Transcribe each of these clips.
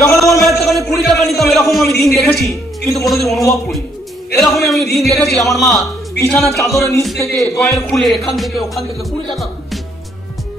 যখন আমার মায়ের আমি কুড়ি টাকা নিতাম এরকম আমি দিন দেখেছি, কিন্তু কোনোদিন অনুভব করিনি। এরকমই আমি দিন দেখেছি, আমার মা বিছানার চাদরের নিচ থেকে ড্রয়ার খুলে এখান থেকে ওখান থেকে কুড়ি টাকা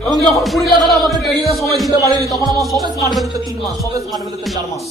এবং যখন কুড়ি টাকাটা আমাকে ট্রেনিংয়ের সময় দিতে পারেনি, তখন আমার সবে স্মার্ট ভ্যালুতে তিন মাস সবে স্মার্ট ভ্যালুতে চার মাস।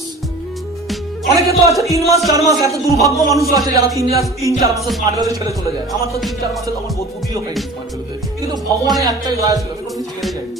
অনেকে তো আছে তিন মাস, চার মাস, এত দুর্ভাগ্য মানুষ আছে যারা তিন মাস, তিন, চার মাসে স্মার্ট ভ্যালু ছেড়ে চলে যায়। আমার তো তিন, চার মাসে তো আমার বোধ বুদ্ধিও হয়নি স্মার্ট ভ্যালুতে কিন্তু ভগবানের একটাই দয়া ছিল, আমি কোনোদিন ছেড়ে যাইনি।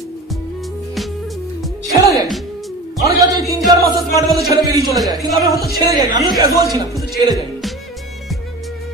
আছে তিন চার মাসে স্মার্ট ভ্যালু ছেড়ে বেরিয়ে চলে যায়। কিন্তু আমি হয়তো ছেড়ে যাইনি, আমিও ক্যাজুয়াল ছিলাম, কিন্তু ছেড়ে যাইনি।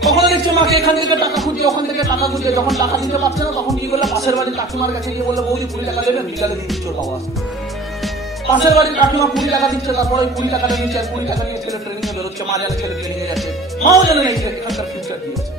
কখনো দেখছি মাকে এখান থেকে টাকা খুঁজছে ওখান থেকে টাকা খুঁজছে যখন টাকা দিতে পারছে না, তখন কি করলে? পাশের বাড়ির কাকিমার কাছে গিয়ে বললে, বৌদি, কুড়ি টাকা দেবে বিকালে দিয়ে দিচ্ছ বাবা। পাশের বাড়ির কাকিমা কুড়ি টাকা দিচ্ছে, তারপরে ওই কুড়ি টাকা নিচ্ছে আর কুড়ি টাকা নিয়ে ছেলে ট্রেনিং এ বেরোচ্ছে, মা জানে ছেলে ট্রেনিং যাচ্ছে। মাও জানে এখানকার ফিউচার কি আছে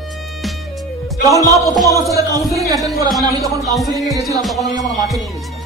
যখন মা প্রথম আমার সাথে কাউন্সিলিং অ্যাটেন্ড করে মানে আমি যখন কাউন্সিলিং এ গেছিলাম, তখন আমি আমার মাকে নিয়ে গেছিলাম।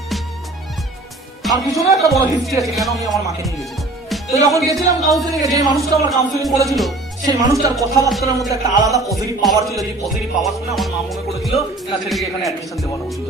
আর পিছনে একটা বড় হিস্ট্রি আছে, কেন আমি আমার মাকে নিয়ে গেছিলাম? তো যখন গেছিলাম কাউন্সিলিং এ, যে মানুষটা আমার কাউন্সিলিং করেছিল, সেই মানুষটার কথাবার্তার মধ্যে একটা আলাদা পজিটিভ পাওয়ার ছিল। যে পজিটিভ পাওয়ার শুনে আমার মা মনে করেছিল, না, ছেলেকে এখানে অ্যাডমিশন দেওয়ানো উচিত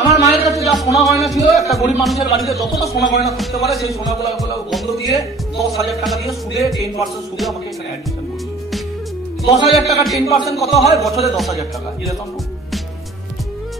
আমার মায়ের কাছে যা সোনা গয়না ছিল, একটা গরিব মানুষের বাড়িতে যতটা সোনা গয়না থাকতে পারে, সেই সোনাগুলো গুলো বন্ধ দিয়ে দশ হাজার টাকা দিয়ে সুদে টেন পার্সেন্ট সুদে আমাকে এখানে অ্যাডমিশন করেছিল দশ হাজার টাকা টেন পার্সেন্ট কত হয়? বছরে দশ হাজার টাকা, এরকম। না?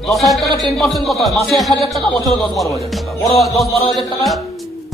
দশ হাজার টাকা টেন পার্সেন্ট কত হয়। মাসে এক হাজার টাকা, বছরে দশ বারো হাজার টাকা। বড় দশ বারো হাজার টাকা,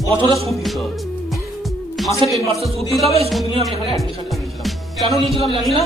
বছরে সুদ দিতে হবে। মাসে টেন পার্সেন্ট সুদ দিতে হবে সুদ নিয়ে আমি এখানে অ্যাডমিশনটা নিয়েছিলাম। কেন নিয়েছিলাম জানি না?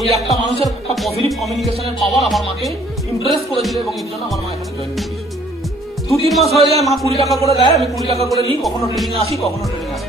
ওই একটা মানুষের একটা পজিটিভ কমিউনিকেশনের পাওয়ার আমার মাকে ইমপ্রেস করেছিল এবং এর জন্য আমার মা এখানে জয়েন করেছিল দু তিন মাস হয়ে যায়, মা কুড়ি টাকা করে দেয়, আমি কুড়ি টাকা করে নিই। কখনো ট্রেনিং আসি, কখনো ট্রেনিং আসি।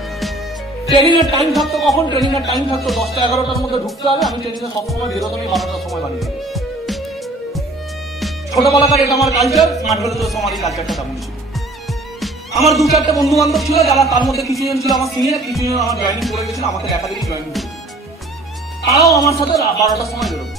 ট্রেনিং এর টাইম থাকতো কখন? ট্রেনিং এর টাইম থাকতো দশটা এগারোটার মধ্যে ঢুকতে হবে। আমি ট্রেনিং এ সবসময় বেরোতাম এই বারোটার সময় বাড়ি থেকে ছোটবেলাকার এটা আমার কালচার স্মার্ট ভ্যালু আমার এই কালচারটা তেমন ছিল। আমার দু চারটে বন্ধু বান্ধব ছিল, যারা তার মধ্যে কিছু জন ছিল আমার সিনিয়র কিছু জন আমার জয়েনিং করে গেছিল, আমাকে দেখা দেখি জয়েনিং করেছিল তারাও আমার সাথে বারোটার সময় বেরোতো।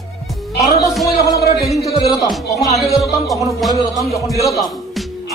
বারোটার সময় যখন আমরা ট্রেনিং থেকে বেরোতাম, কখন আগে বেরোতাম, কখনো পরে বেরোতাম, যখন বেরোতাম,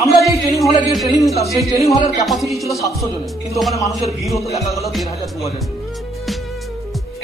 আমরা যে ট্রেনিং হলে গিয়ে ট্রেনিং নিতাম, সেই ট্রেনিং হলের ক্যাপাসিটি ছিল সাতশো জনের। কিন্তু ওখানে মানুষের ভিড় হতে, দেখা গেল দেড় হাজার, দু হাজার।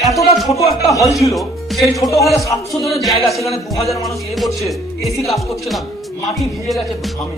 এতটা ছোট একটা হল ছিল সেই ছোট হলে সাতশো জনের জায়গা সেখানে দু হাজার মানুষ ইয়ে করছে এসি কাজ করছে না, মাটি ভিজে গেছে ঘামে।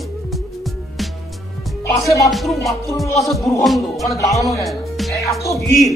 পাশে বাথরুম বাথরুম পাশে দুর্গন্ধ মানে দাঁড়ানো যায় না। এত ভিড়।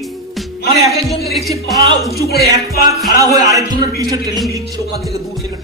মানে এক একজনকে দেখছি পা উঁচু করে এক পা খাড়া হয়ে আরেকজনের পিঠে ট্রেনিং দিচ্ছে, ওখান থেকে দূর থেকে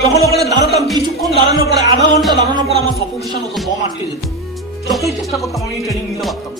যখন ওখানে দাঁড়াতাম, কিছুক্ষণ দাঁড়ানোর পরে, আধা ঘণ্টা দাঁড়ানোর পর আমার সফোকেশন হতো, দম আটকে যেত। যতই চেষ্টা করতাম, আমি ট্রেনিং নিতে পারতাম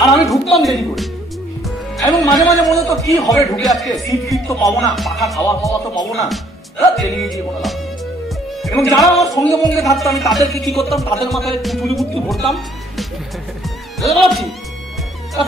আর আমি ঢুকতাম দেরি করে। এবং মাঝে মাঝে মনে তো কি হবে ঢুকে আজকে? সিট ফিট তো পাবো না, পাখা খাওয়া খাওয়া তো পাবো না। এবং যারা আমার সঙ্গে সঙ্গে থাকতো, আমি তাদেরকে কি করতাম? তাদের মাথায় পুতুলি বুদ্ধি ভরতাম। পারছি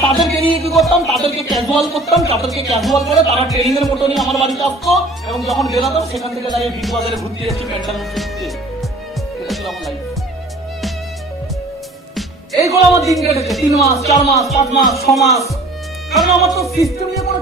তাদেরকে নিয়ে কি করতাম? তাদেরকে ক্যাজুয়াল করতাম, তাদেরকে ক্যাজুয়াল করে তারা ট্রেনিং এর মতো নিয়ে আমার বাড়িতে আসতো। এবং যখন বেরোতাম, সেখান থেকে দাঁড়িয়ে বিগ বাজারে ঘুরতে। যাচ্ছি প্যান্টাল এইগুলো আমার দিন কেটেছে। তিন মাস, চার মাস, পাঁচ মাস, ছ মাস। কারণ আমার তো সিস্টেম নিয়ে কোনো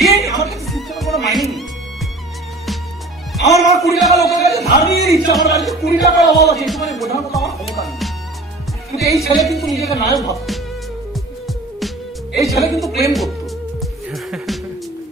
ইয়ে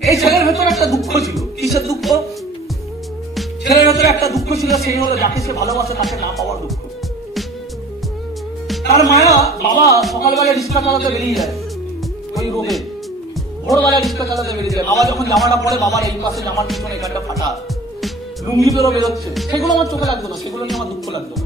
এই ছেলের ভেতরে একটা দুঃখ ছিল। কিসের দুঃখ? ছেলের ভেতরে একটা দুঃখ ছিল, সেই হলো যাকে সে ভালোবাসে, তাকে না পাওয়ার দুঃখ। তার মায়া বাবা সকালবেলা রিক্সা চালাতে বেরিয়ে যায়। রোগে ভোরবেলা রিক্সা চালাতে বেরিয়ে যায়। বাবা যখন জামাটা পরে, বাবার এই পাশে জামার পিছনে এখানটা ফাটা। লুঙ্গি বেরো বেরোচ্ছে। সেগুলো আমার চোখে লাগতো না, সেগুলো নিয়ে আমার দুঃখ লাগতো না।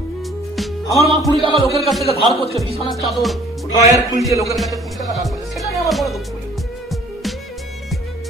আমার মা কুড়ি টাকা লোকের কাছ থেকে ধার করছে, বিছানার চাদর, ড্রয়ার খুলছে লোকের কাছে কুড়ি টাকা ধার করছে। সেটা নিয়ে আমার বড় দুঃখ।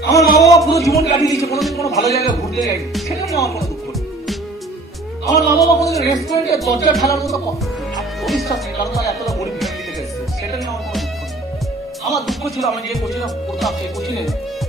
আমার মা বাবা পুরো জীবন কাটিয়ে দিয়েছে কোনোদিন কোনো ভালো জায়গায় ঘুরতে যায়নি। সেটা নিয়ে আমার কোনো দুঃখ। আমার মা বাবা কোনোদিন রেস্টুরেন্টে দরজা ফেলার মতো নেই কারণ তারা এতটা গরিব ফ্যামিলি থেকে সেটা নিয়ে আমার কোনো আমার দুঃখ ছিল, আমি যে কোচিনে পড়তাম সেই কোচিনে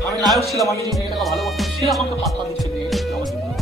আমি নায়ক ছিলাম, আমি যে মেয়েটাকে ভালোবাসতাম, সে আমাকে পাত্তা দিচ্ছে আমার জীবনে।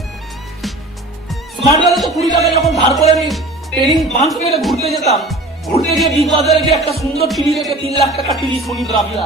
স্মার্ট তো কুড়ি টাকা যখন ধার করে আমি ট্রেনিং বাঞ্চ মেরে ঘুরতে যেতাম, ঘুরতে গিয়ে বিগ বাজারে যে একটা সুন্দর টিভি দেখে তিন লাখ টাকা টিভি সোনি দ্রাবিয়া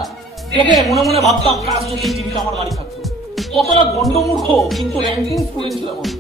দেখে মনে মনে ভাবতাম কাজ যদি এই টিভিটা আমার বাড়ি থাকতো কতটা গন্ডমূর্খ কিন্তু র্যাঙ্কিং স্টুডেন্ট ছিলাম আমি।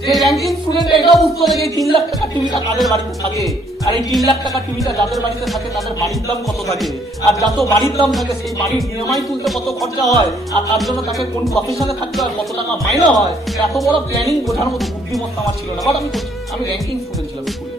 যে র্যাঙ্কিং স্টুডেন্ট এটাও বুঝতো যে তিন লাখ টাকা টিভিটা কাদের বাড়িতে থাকে আর এই তিন লাখ টাকা টিভিটা যাদের বাড়িতে থাকে তাদের বাড়ির দাম কত থাকে? আর যত বাড়ির দাম থাকে সেই বাড়ির ইএমআই তুলতে কত খরচা হয়? আর তার জন্য তাকে কোন প্রফেশনে থাকতে হয় কত টাকা মাইনে হয়? এত বড় প্ল্যানিং বোঝার মতো বুদ্ধিমত্তা আমার ছিল না। বাট আমি। আমি র্যাঙ্কিং স্টুডেন্ট ছিলাম স্কুলে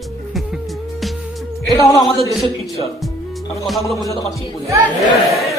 এটা হলো আমাদের দেশের পিকচার আমি কথাগুলো বোঝাতে পারছি? বোঝা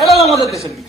এটা হলো আমাদের দেশের পিকচার